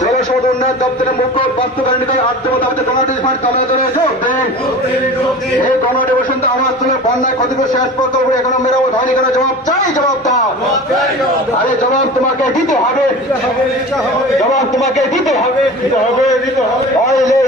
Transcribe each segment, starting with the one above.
জলসম্পদ উন্নয়ন দপ্তরের মুখ্য বাস্তবায়নিত আত্মকথাপিত কমিটি ফান্ড যোগ দেন এই কমিটি বসন্ত আবাস তুলে বন্যায় ক্ষতিগ্রস্ত শেষ প্রকল্প এখনও মেরামত হয়নি কেন? জবাব চাই, জবাব দাও। আরে জবাব তোমাকে দিতে হবে। জবাব তোমাকে দিতে হবে।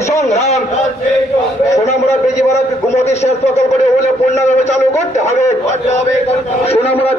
সংগ্রাম। সোনামুড়া বেজিমারা গুমতি শেষ প্রকল্পটি হলে পূর্ণাঙ্গভাবে চালু করতে হবে। সোনামুড়া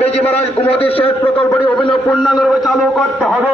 গুমতি শেষ প্রকল্পটি পূর্ণাঙ্গভাবে চালু করতে হবে।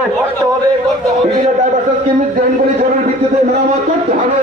বিভিন্ন ডাইভার্সন স্কিম ড্রেনগুলি জরুরি ভিত্তিতে মেরামত করতে হবে।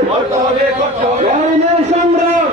সংগ্রাম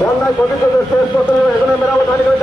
বন্যায় ক্ষতিগ্রস্ত শেষ প্রকল্প এখানে মেরামত হয়নি কেন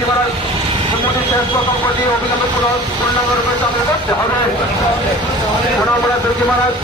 জবাব গুমতি শেষ অভিনব পূর্ণাঙ্গভাবে চালু করতে হবে। বেজি মহারাজ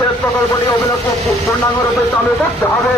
শেষ প্রকল্পটি অভিনব পূর্ণাঙ্গ রূপে চালু করতে হবে।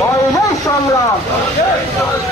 নইলে সংগ্রাম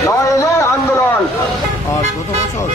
নইলে আন্দোলন। আর গত বছর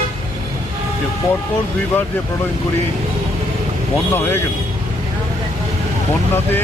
যে পরপর দুইবার যে প্রণয়ন করি বন্যা হয়ে গেল, বন্যাতে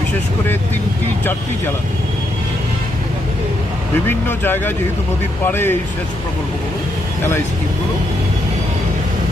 বিশেষ করে তিনটি, চারটি জেলাতে বিভিন্ন জায়গায় যেহেতু নদীর পাড়ে এই সেচ প্রকল্পগুলো, এলআই স্কিমগুলো,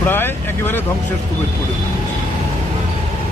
প্রায় একেবারে ধ্বংসের স্তূপের পড়ে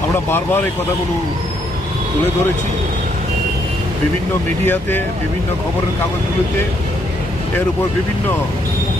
আমরা বারবার এই কথাগুলো তুলে ধরেছি। বিভিন্ন মিডিয়াতে, বিভিন্ন খবরের কাগজগুলিতে, এর উপর বিভিন্ন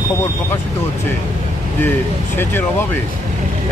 খবর প্রকাশিত হচ্ছে যে সেচের অভাবে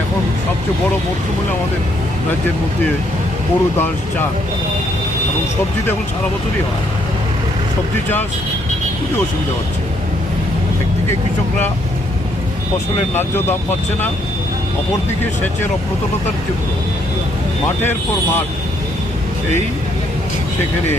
এখন সবচেয়ে বড় মরশুমে আমাদের রাজ্যের মধ্যে গরু দাস চাষ এবং সবজিতে এখন সারা বছরই হয়। সবজি চাষ খুবই অসুবিধা হচ্ছে। একদিকে কৃষকরা ফসলের ন্যায্য দাম পাচ্ছে না, অপরদিকে সেচের অপ্রতুলতার জন্য মাঠের পর মাঠ এই সেখানে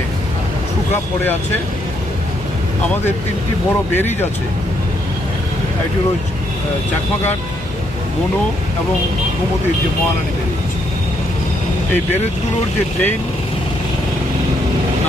শুকা পড়ে আছে। আমাদের তিনটি বড় বেরিজ আছে। একটি হল চাকমাঘাট, মনো এবং গোমতির যে মহারানী বেরিজ এই বেরিজগুলোর যে ড্রেন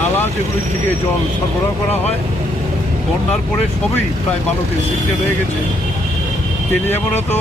নালা যেগুলির থেকে জল সরবরাহ করা হয়, বন্যার পরে সবই প্রায় বালকের সিস্টেম হয়ে গেছে। তেলিয়ামরা তো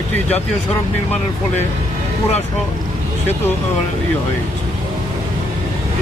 একটি জাতীয় সড়ক নির্মাণের ফলে পুরা সেতু ইয়ে হয়ে গেছে।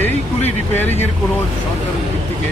এইগুলি রিপেয়ারিংয়ের কোনো সরকারের দিক থেকে,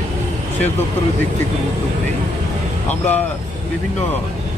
সেচ দপ্তরের দিক থেকে কোনো উদ্যোগ নেই। আমরা বিভিন্ন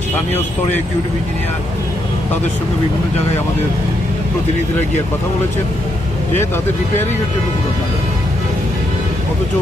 স্থানীয় স্তরে এক্সিকিউটিভ ইঞ্জিনিয়ার তাদের সঙ্গে বিভিন্ন জায়গায় আমাদের প্রতিনিধিরা গিয়ে কথা বলেছেন যে তাদের রিপেয়ারিং এর জন্য কোনো টাকা। অথচ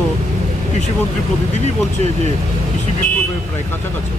কৃষিমন্ত্রী প্রতিদিনই বলছে যে কৃষি বিপ্লবের প্রায় কাছাকাছি।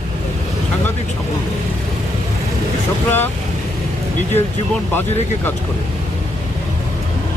সাংঘাতিক সাফল্য। কৃষকরা নিজের জীবন বাজে রেখে কাজ করে।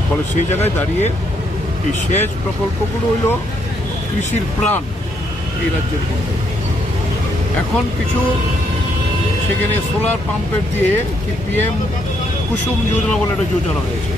ফলে সেই জায়গায় দাঁড়িয়ে এই সেচ প্রকল্পগুলো হইল কৃষির প্রাণ এই রাজ্যের মধ্যে। এখন কিছু সেখানে সোলার পাম্পের দিয়ে কি পিএম কুসুম যোজনা বলে একটা যোজনা হয়েছে।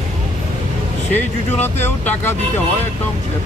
সেই যোজনাতেও টাকা দিতে হয় একটা অংশের।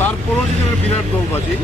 তারপরও সেখানে বিরাট দলবাজি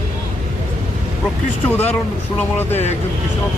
প্রকৃষ্ট উদাহরণ সোনামরাতে একজন কৃষক।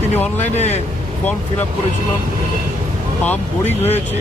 তিনি অনলাইনে ফর্ম ফিল আপ করেছিলেন। পাম্প বোরিং হয়েছে,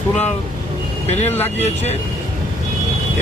সোলার প্যানেল লাগিয়েছে।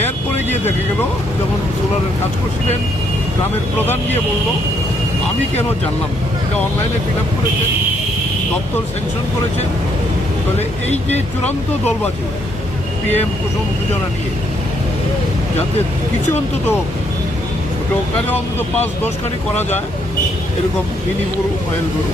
এরপরে গিয়ে দেখে গেল, যখন সোলারের কাজ করছিলেন, গ্রামের প্রধান গিয়ে বলল, আমি কেন জানলাম এটা অনলাইনে ফিল আপ করেছেন দপ্তর স্যাংশন করেছেন তাহলে এই যে চূড়ান্ত দলবাজি পিএম কুসুম যোজনা নিয়ে যাতে কিছু অন্তত টোকালে অন্তত পাঁচ দশ দশখানি করা যায়, এরকম মিনি গরু অয়েল গরু।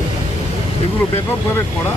এগুলো ব্যাপকভাবে করা।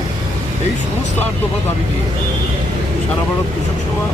এই সমস্ত আট দাবি নিয়ে সারা ভারত কৃষক সভা,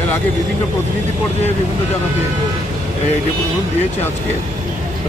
এর আগে বিভিন্ন প্রতিনিধি পর্যায়ে বিভিন্ন জায়গাতে ডেপুটেশন দিয়েছে আজকে।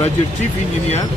রাজ্যের চিফ ইঞ্জিনিয়ার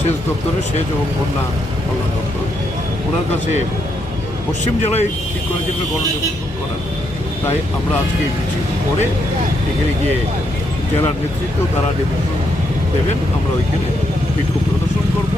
সেচ দপ্তরের সেচ এবং বন্যা কল্যাণ দপ্তর। ওনার কাছে পশ্চিম জেলায় ঠিক করেছিল গণডেপুটেশন করার তাই আমরা আজকে মিছিল করে এখানে গিয়ে জেলার নেতৃত্ব তারা নেতৃত্ব দেবেন, আমরা ওইখানে বিক্ষোভ প্রদর্শন করব।